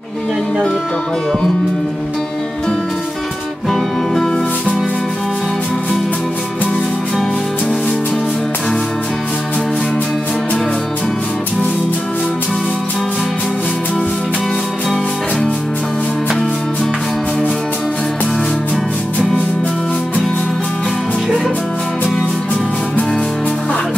何何何とかよ。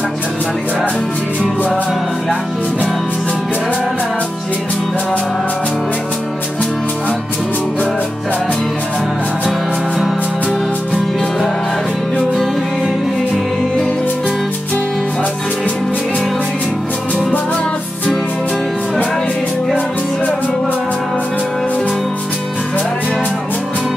kembalikan jiwa yakin dan segenap cinta.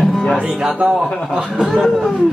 ありがとう。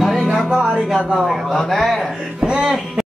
ありがとう、ありがとう。ありがとね。ね